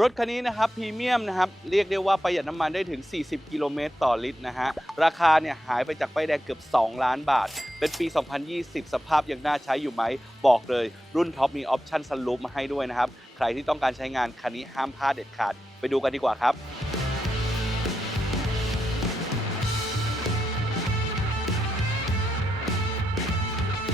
รถคันนี้นะครับพรีเมียมนะครับเรียกได้ว่าประหยัดน้ำมันได้ถึง 40 กิโลเมตรต่อลิตรนะฮะราคาเนี่ยหายไปจากป้ายแดงเกือบ 2 ล้านบาท เป็นปี 2020 สภาพยังน่าใช้อยู่ไหม บอกเลย รุ่นท็อปมีออปชั่นสลูปมาให้ด้วยนะครับ ใครที่ต้องการใช้งานคันนี้ห้ามพลาดเด็ดขาด ไปดูกันดีกว่าครับ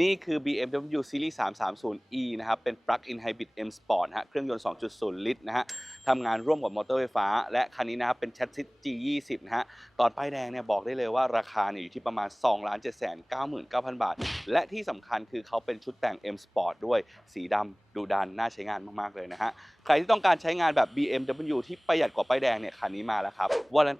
นี่คือ BMW Series 330e นะครับ เป็น Plug-in Hybrid M Sport นะฮะ เครื่องยนต์ 2.0 ลิตรนะฮะ ทำงานร่วมกับมอเตอร์ไฟฟ้า และคันนี้นะครับ เป็นแชสซิส G20 นะฮะ ตอนป้ายแดงเนี่ยบอกได้เลยว่าราคาเนี่ยอยู่ที่ประมาณ 2 7 9 9 0 0 0 บาท และที่สำคัญคือเขาเป็นชุดแต่ง M Sport ด้วย สีดำ ดูดันน่าใช้งานมากๆเลยนะฮะใครที่ต้องการใช้งานแบบ BMW ที่ประหยัดกว่าป้ายแดงเนี่ยคันนี้มาแล้วครับวารัน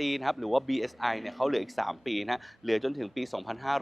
ตีนะครับหรือว่า BSI เนี่ยเขาเหลืออีก 3 ปีนะฮะเหลือจนถึงปี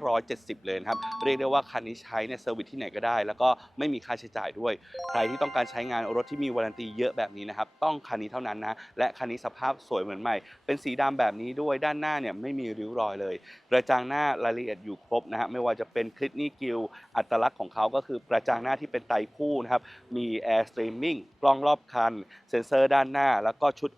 2570 เลยนะครับเรียกได้ว่าคันนี้ใช้เนี่ยเซอร์วิสที่ไหนก็ได้ แล้วก็ไม่มีค่าใช้จ่ายด้วย ใครที่ต้องการใช้งานรถที่มีวารันตีเยอะแบบนี้นะครับต้องคันนี้เท่านั้นนะและคันนี้สภาพสวยเหมือนใหม่ เป็นสีดำแบบนี้ด้วยด้านหน้าเนี่ยไม่มีริ้วรอยเลยกระจังหน้ารายละเอียดอยู่ครบนะฮะไม่ว่าจะเป็นคลิปนี่กิลอัตลักษณ์ของเขาก็คือกระจังหน้าที่เป็นไตคู่นะครับมี Air Streaming กล้องรอบคัน เซ็นเซอร์ด้านหน้า แล้วก็ชุด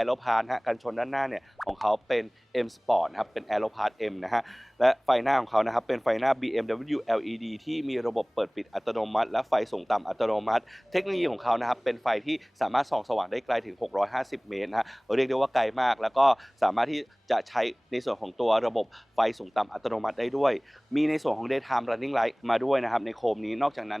a e r o p a r t ฮะกันชนด้านหน้าเนี่ยของเขาเป็น M Sport นะครับเป็น a e r o p a r t M นะฮะและไฟหน้าของเขานะครับเป็นไฟหน้า BMW LED ที่มีระบบเปิดปิดอัตโนมัติ และไฟส่งต่ำอัตโนมัติ เทคโนโลยีของเขานะครับเป็นไฟที่สามารถส่องสว่างได้ไกลถึง 650 เมตรนะฮะเรียกได้ว่าไกลมาก แล้วก็สามารถที่จะใช้ในส่วนของตัวระบบไฟส่งต่ำอัตโนมัติได้ด้วย มีในส่วนของ daytime running light มาด้วยนะครับในโคมนี้นอกจากนั้น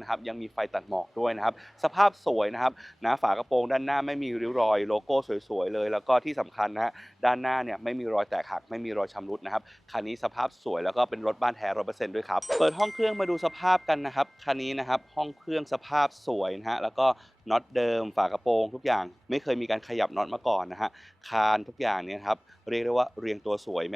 นะครับยังมีไฟตัดหมอกด้วยนะครับสภาพสวยนะครับนะฝากระโปรงด้านหน้าไม่มีริ้วรอยโลโก้สวยๆเลย แล้วก็ที่สำคัญนะฮะด้านหน้าเนี่ยไม่มีรอยแตกหักไม่มีรอยชำรุดนะครับคันนี้สภาพสวยแล้วก็เป็นรถบ้านแท้ร้อยเปอร์เซ็นต์ด้วยครับเปิดห้องเครื่องมาดูสภาพกันนะครับคันนี้นะครับห้องเครื่องสภาพสวยนะฮะแล้วก็น็อตเดิม ฝากระโปรงทุกอย่างไม่เคยมีการขยับน็อตมาก่อนนะฮะคานทุกอย่างเนี่ยครับเรียกได้ว่าเรียงตัวสวยเม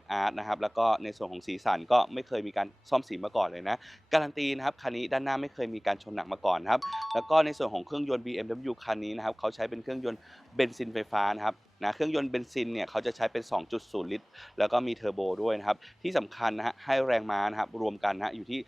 ทอาร์ตนะครับแล้วก็ในส่วนของสีสันก็ไม่เคยมีการซ่อมสีมาก่อนเลยนะการันตีนะครับคันนี้ด้านหน้าไม่เคยมีการชนหนักมาก่อนนครับแล้วก็ในส่วนของเครื่องยนต์ BMW คันนี้นะครับเขาใช้เป็นเครื่องยนต์เบนซินไฟฟ้านะครับ นะเครื่องยนต์เบนซินเนี่ยเขาจะใช้เป็น 2.0 ลิตร แล้วก็มีเทอร์โบด้วยนะครับ ที่สำคัญนะฮะให้แรงม้านะครับรวมกันนะอยู่ที่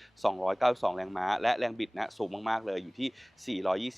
292 แรงม้า และแรงบิดนะสูงมากๆเลยอยู่ที่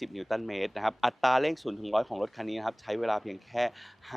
420 นิวตันเมตรนะครับอัตราเร่ง0ถึง100 ของรถคันนี้นะครับใช้เวลาเพียงแค่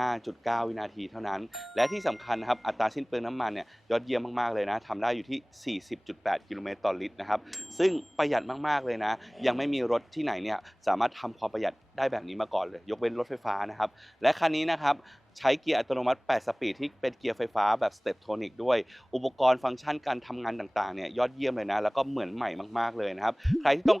5.9 วินาทีเท่านั้น และที่สำคัญนะครับอัตราสิ้นเปลืองน้ำมันเนี่ยยอดเยี่ยมมากๆเลยนะทำได้อยู่ที่ 40.8 กิโลเมตรต่อลิตรนะครับซึ่งประหยัดมากๆเลยนะ ยังไม่มีรถที่ไหนเนี่ยสามารถทำความประหยัดได้แบบนี้มาก่อนเลย ยกเว้นรถไฟฟ้านะครับ และคันนี้นะครับ ใช้เกียร์อัตโนมัติ 8 สปีดที่เป็นเกียร์ไฟฟ้าแบบสเต p โทนิกด้วย อุปกรณ์ฟังก์ชันการทำงานต่างๆเนี่ยยอดเยี่ยมเลยนะ แล้วก็เหมือนใหม่มากๆเลยนะครับ ใครที่ต้อง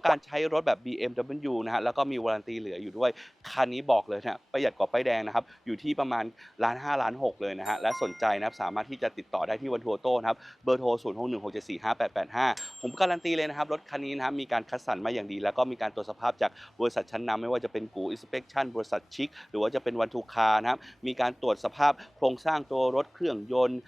การใช้รถแบบ BMW นะฮะแล้วก็มีวารันตีเหลืออยู่ด้วย คันนี้บอกเลยนะประหยัดกว่าป้ายแดงนะครับ อยู่ที่ประมาณล้านห้าล้านหกเลยนะฮะและสนใจนะครับสามารถที่จะติดต่อได้ที่วันทัวโต้นะครับเบอร์โทร0 6 1 6 7 4 5 8 8 5ผมการันตีเลยนะครับรถคันนี้นะครับมีการคัดสรรมาอย่างดี แล้วก็มีการตรวจสภาพจากบริษัทชั้นนำไม่ว่าจะเป็นกูอินสเป t ชันบริษัทชิคหรือว่าจะเป็นวันทูคานะครับมีการตรวจสภาพโครงสร้างตัวรถเครื่องยนต์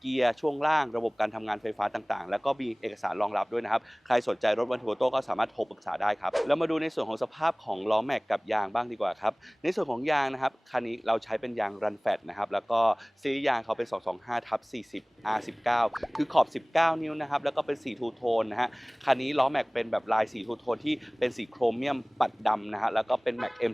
เกียร์ช่วงล่างระบบการทำงานไฟฟ้าต่างๆ แล้วก็มีเอกสารรองรับด้วยนะครับ ใครสนใจรถวันทัวโต้ก็สามารถโทรปรึกษาได้ครับ แล้วมาดูในส่วนของสภาพของล้อแม็กกับยางบ้างดีกว่าครับ ในส่วนของยางนะครับ คันนี้เราใช้เป็นยางรันแฟตนะครับ แล้วก็ซีรีส์ยางเขาเป็น 225ทับ40 R19 คือขอบ 19 นิ้วนะครับ แล้วก็เป็นสีทูโทนนะฮะ คันนี้ล้อแม็กเป็นแบบลายสีทูโทนที่เป็นสีโครเมียมปัดดำนะฮะ แล้วก็เป็นแม็ก M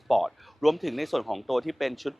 Sport รวมถึงในส่วนของตัวที่เป็นชุด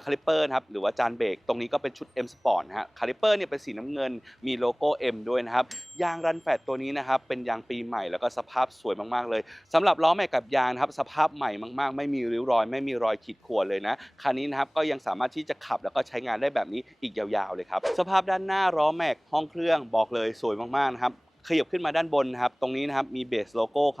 คาลิปเปอร์นะครับหรือว่าจานเบรกตรงนี้ก็เป็นชุด M Sport นะฮะคาลิเปอร์เนี่ยเป็นสีน้ำเงินมีโลโก้ M ด้วยนะครับยางรันแฟตตัวนี้นะครับเป็นยางปีใหม่แล้วก็สภาพสวยมากๆเลยสำหรับล้อแม็กกับยางนะครับสภาพใหม่มากๆ ไม่มีริ้วรอย ไม่มีรอยขีดข่วนเลยนะคันนี้นะครับก็ยังสามารถที่จะขับแล้วก็ใช้งานได้แบบนี้อีกยาวๆเลยครับสภาพด้านหน้าล้อแม็กห้องเครื่องบอกเลยสวยมากๆนะครับ ขยับขึ้นมาด้านบนนะครับตรงนี้นะครับมีเบสโลโก้ค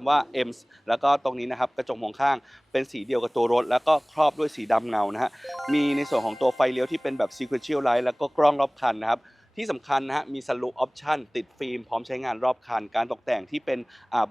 ำว่า M แล้วก็ตรงนี้นะครับกระจกมองข้างเป็นสีเดียวกับตัวรถ แล้วก็ครอบด้วยสีดำเงานะฮะมีในส่วนของตัวไฟเลี้ยวที่เป็นแบบ sequential light แล้วก็กล้องรอบคันนะครับ ที่สำคัญนะฮะมีสลูออปชั่นติดฟิล์มพร้อมใช้งานรอบคัน การตกแต่งที่เป็น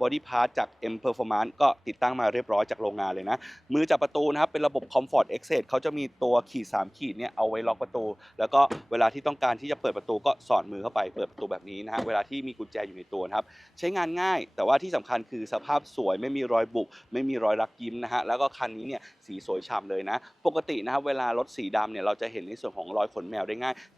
บอดี้พาร์ทจาก M Performance ก็ติดตั้งมาเรียบร้อยจากโรงงานเลยนะ มือจับประตูนะครับเป็นระบบ Comfort Exit เขาจะมีตัวขีด 3 ขีดเนี่ยเอาไว้ล็อกประตู แล้วก็เวลาที่ต้องการที่จะเปิดประตูก็สอดมือเข้าไปเปิดประตูแบบนี้นะฮะเวลาที่มีกุญแจอยู่ในตัวนะครับใช้งานง่าย แต่ว่าที่สำคัญคือสภาพสวยไม่มีรอยบุบไม่มีรอยรักยิ้มนะฮะแล้วก็คันนี้เนี่ยสีสวยฉ่ำเลยนะ ปกตินะครับเวลารถสีดำเนี่ยเราจะเห็นในส่วนของรอยขนแมวได้ง่าย แ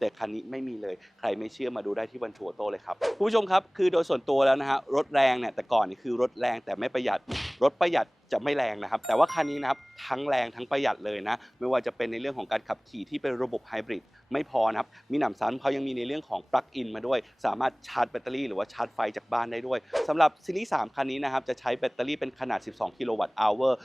ต่คันนี้ไม่มีเลยใครไม่เชื่อมาดูได้ที่วันทัวโตเลยครับคุณผู้ชมครับคือโดยส่วนตัวแล้วนะฮะรถแรงเนี่ยแต่ก่อนนี่คือรถแรงแต่ไม่ประหยัด รถประหยัดจะไม่แรงนะครับ แต่ว่าคันนี้นะครับทั้งแรงทั้งประหยัดเลยนะ ไม่ว่าจะเป็นในเรื่องของการขับขี่ที่เป็นระบบไฮบริด ไม่พอนะครับ มีหนำซ้ำเขายังมีในเรื่องของปลั๊กอินมาด้วย สามารถชาร์จแบตเตอรี่หรือว่าชาร์จไฟจากบ้านได้ด้วยสำหรับซีรีส์3คันนี้นะครับจะใช้แบตเตอรี่เป็นขนาด 12 กิโลวัตต์อเวอร์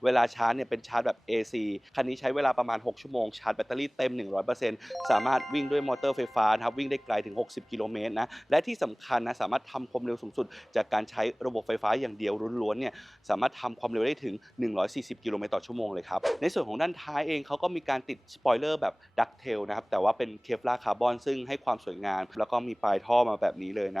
เวลาชาร์จเนี่ยเป็นชาร์จแบบ AC คันนี้ใช้เวลาประมาณ 6 ชั่วโมงชาร์จแบตเตอรี่เต็ม 100%สามารถวิ่งด้วยมอเตอร์ไฟฟ้านะครับวิ่งได้ไกลถึง 60 กิโลเมตรนะและที่สำคัญนะสามารถทำความเร็วสูงสุด จากการใช้ระบบไฟฟ้าอย่างเดียวล้วนๆเนี่ยสามารถทำความเร็วได้ถึง 140 กิโลเมตรต่อชั่วโมงเลยครับในส่วนของด้านท้ายเองเขาก็มีการติดสปอยเลอร์แบบดักเทลนะครับแต่ว่าเป็นเคฟลาคาร์บอนซึ่งให้ความสวยงาม แล้วก็มีปลายท่อมาแบบนี้เลยน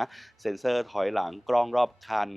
ะ เซ็นเซอร์ถอยหลังกล้องรอบคัน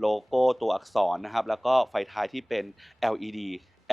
โลโก้ตัวอักษรนะครับ แล้วก็ไฟท้ายที่เป็น LED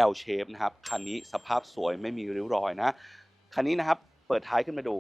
L shape นะครับ คันนี้สภาพสวยไม่มีริ้วรอยนะ คันนี้นะครับ เปิดท้ายขึ้นมาดู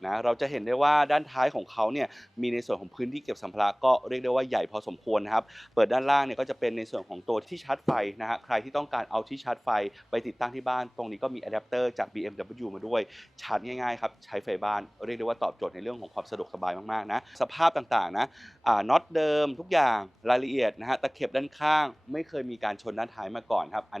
นะเราจะเห็นได้ว่าด้านท้ายของเขาเนี่ยมีในส่วนของพื้นที่เก็บสัมภาระก็เรียกได้ว่าใหญ่พอสมควรนะครับ เปิดด้านล่างเนี่ยก็จะเป็นในส่วนของตัวที่ชาร์จไฟนะฮะใครที่ต้องการเอาที่ชาร์จไฟไปติดตั้งที่บ้าน ตรงนี้ก็มีอะแดปเตอร์จาก BMW มาด้วยชาร์จง่ายๆครับใช้ไฟบ้านเรียกได้ว่าตอบโจทย์ในเรื่องของความสะดวกสบายมากๆนะสภาพต่างๆนะอ่าน็อตเดิมทุกอย่างรายละเอียดนะฮะตะเข็บด้านข้าง ไม่เคยมีการชนด้านท้ายมาก่อนครับอัน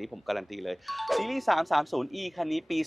นี้ผมการันตีเลยซีรีส์ 330e คันนี้ปี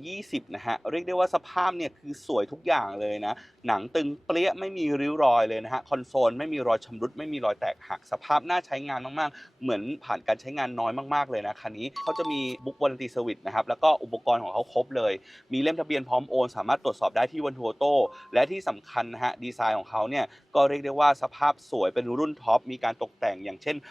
2020 นะฮะเรียกได้ว่าสภาพเนี่ยคือสวยทุุกอย่างเลยนะ หนังตึงเปรี้ยไม่มีริ้วรอยเลยนะฮะคอนโซลไม่มีรอยชำรุดไม่มีรอยแตกหักสภาพน่าใช้งานมากๆ เหมือนผ่านการใช้งานน้อยมากๆเลยนะคันนี้เขาจะมีบุ๊กวันตีเซอร์วิสนะครับแล้วก็อุปกรณ์ของเขาครบเลย มีเล่มทะเบียนพร้อมโอน สามารถตรวจสอบได้ที่วันทัวโต้และที่สำคัญนะฮะดีไซน์ของเขาเนี่ยก็เรียกได้ว่าสภาพสวยเป็นรุ่นท็อปมีการตกแต่งอย่างเช่น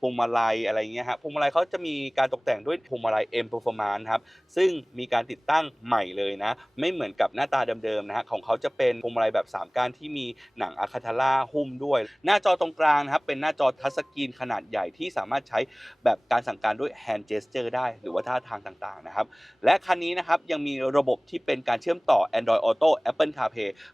พวงมาลัยอะไรเงี้ยฮะพวงมาลัยเขาจะมีการตกแต่งด้วยพวงมาลัย M Performance ครับซึ่งมีการติดตั้งใหม่เลยนะ ไม่เหมือนกับหน้าตาเดิมๆนะฮะของเขาจะเป็นพวงมาลัยแบบ 3ก้านที่มีหนังอะคาทาล่าหุ้มด้วย หน้าจอตรงกลางนะครับเป็นหน้าจอทัชสกรีนขนาดใหญ่ที่สามารถใช้แบบการสั่งการด้วย hand gesture ได้ หรือว่าท่าทางต่างๆนะครับและคันนี้นะครับยังมีระบบที่เป็นการเชื่อมต่อ Android Auto Apple CarPlay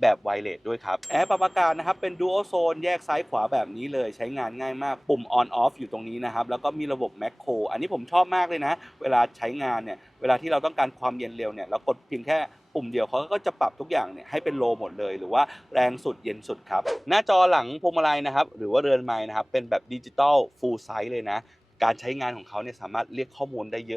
แบบไวเลสด้วยครับแอร์ปรับอากาศนะครับเป็น Dual Zone แยกซ้ายขวาแบบนี้เลยใช้งานง่ายมากปุ่ม On Off อยู่ตรงนี้นะครับแล้วก็มีระบบ Macro อันนี้ผมชอบมากเลยนะ เวลาใช้งานเนี่ยเวลาที่เราต้องการความเย็นเร็วเนี่ยเรากดเพียงแค่ปุ่มเดียวเขาก็จะปรับทุกอย่างเนี่ยให้เป็นโลหมดเลยหรือว่าแรงสุดเย็นสุดครับ หน้าจอหลังพวงมาลัยนะครับ หรือว่าเรือนไม้นะครับเป็นแบบดิจิตอลฟูลไซส์เลยนะ การใช้งานของเขาเนี่ยสามารถเรียกข้อมูลได้เยอ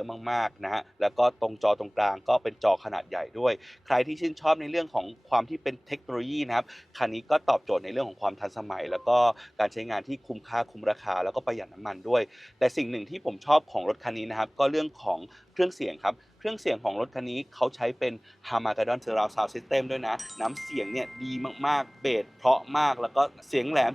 ะมากๆนะฮะแล้วก็ตรงจอตรงกลางก็เป็นจอขนาดใหญ่ด้วย ใครที่ชื่นชอบในเรื่องของความที่เป็นเทคโนโลยีนะครับคันนี้ก็ตอบโจทย์ในเรื่องของความทันสมัย แล้วก็การใช้งานที่คุ้มค่าคุ้มราคา แล้วก็ประหยัดน้ำมันด้วย แต่สิ่งหนึ่งที่ผมชอบของรถคันนี้นะครับก็เรื่องของเครื่องเสียงครับ เครื่องเสียงของรถคันนี้เขาใช้เป็น h a r m a g e d d o n Surround Sound System ด้วยนะ น้ำเสียงเนี่ยดีมากๆ เบสเพราะมากแล้วก็เสียงแหลม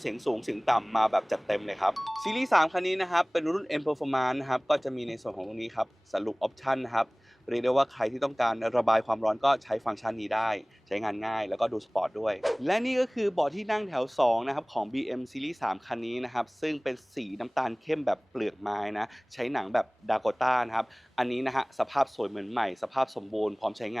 เสียงสูงเสียงต่ำมาแบบจัดเต็มเลยครับ ซีรีส์3คันนี้นะครับ เป็นรุ่น M Performance นะครับก็จะมีในส่วนของตรงนี้ครับสรุปออปชันนะครับ เรียกได้ว่าใครที่ต้องการระบายความร้อนก็ใช้ฟังก์ชันนี้ได้ ใช้งานง่ายแล้วก็ดูสปอร์ตด้วย และนี่ก็คือเบาะที่นั่งแถว2นะครับของ BM Series 3 คันนี้นะครับ ซึ่งเป็นสีน้ำตาลเข้มแบบเปลือกไม้นะ ใช้หนังแบบดากต้านะครับ อันนี้นะฮะสภาพสวยเหมือนใหม่ สภาพสมบูรณ์พร้อมใช้ง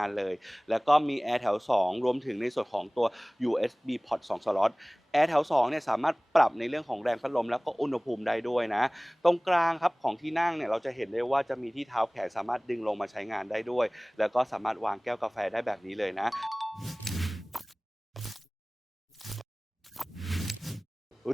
านเลย แล้วก็มีแอร์แถว 2 รวมถึงในส่วนของตัว USB port 2สล็อต แอร์แถว2เนี่ยสามารถปรับในเรื่องของแรงพัดลมแล้วก็อุณหภูมิได้ด้วยนะ ตรงกลางครับของที่นั่งเนี่ยเราจะเห็นได้ว่าจะมีที่เท้าแขนสามารถดึงลงมาใช้งานได้ด้วย แล้วก็สามารถวางแก้วกาแฟได้แบบนี้เลยนะ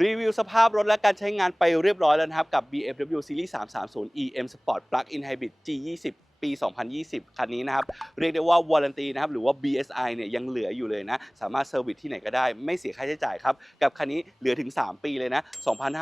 รีวิวสภาพรถและการใช้งานไปเรียบร้อยแล้วนะครับ กับ BMW Series 330 EM Sport Plug-in Hybrid G20 ปี 2020 คันนี้นะครับ เรียกได้ว่าวารันตีนะครับหรือว่า BSI เนี่ยยังเหลืออยู่เลยนะ สามารถเซอร์วิสที่ไหนก็ได้ ไม่เสียค่าใช้จ่ายครับ กับคันนี้เหลือถึง 3 ปีเลยนะ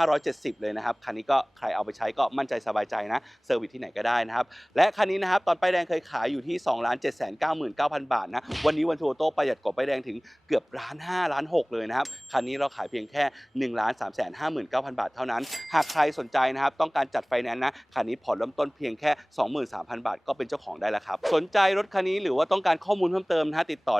2,570 เลยนะครับ คันนี้ก็ใครเอาไปใช้ก็มั่นใจสบายใจนะเซอร์วิสที่ไหนก็ได้นะครับ และคันนี้นะครับตอนป้ายแดงเคยขายอยู่ที่ 2 7 9 9 0 0 0 บาทนะวันนี้วันทัวโต้ประหยัดกว่าป้ายแดงถึงเกือบล้าน5ล้าน6เลยนะครับคันนี้เราขายเพียงแค่1ล้าน3 5 9 0 0 0บาทเท่านั้น หากใครสนใจนะครับต้องการจัดไฟแนนซ์นะคันนี้ผ่อนเริ่มต้นเพียงแค่ 23,000 บาทก็ก็เป็นเจ้าของได้แล้วครับ สนใจรถคันนี้หรือว่าต้องการข้อมูลเพิ่มเติมนะฮะติดต่อ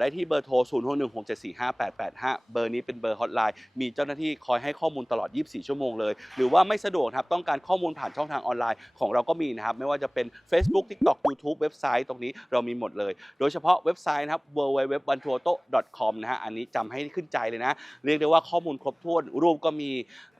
ได้ที่เบอร์โทร 0 6 1 6 7 4 5 8 8 5 เบอร์นี้เป็นเบอร์ฮอตไลน์มีเจ้าหน้าที่คอยให้ข้อมูลตลอด 24 ชั่วโมงเลย หรือว่าไม่สะดวกครับต้องการข้อมูลผ่านช่องทางออนไลน์ของเราก็มีนะครับไม่ว่าจะเป็น Facebook TikTok YouTube เว็บไซต์ตรงนี้เรามีหมดเลย โดยเฉพาะเว็บไซต์นะครับ www.bantuoto.com นะฮะอันนี้จำให้ขึ้นใจเลยนะ เรียกได้ว่าข้อมูลครบถ้วนรูปก็มี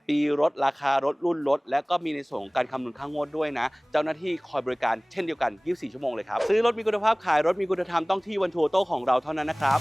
ปีรถราคารถรุ่นรถ และก็มีในส่วนของการคำนวณค่างวดด้วยนะ เจ้าหน้าที่คอยบริการเช่นเดียวกัน 24 ชั่วโมงเลยครับ ซื้อรถมีคุณภาพขายรถมีคุณธรรมต้องที่วันทัวโต้ของเราเท่านั้นนะครับ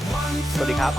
สวัสดีครับ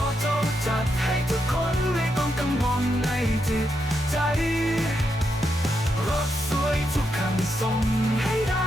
รถสวยทุกคันส่งให้ได้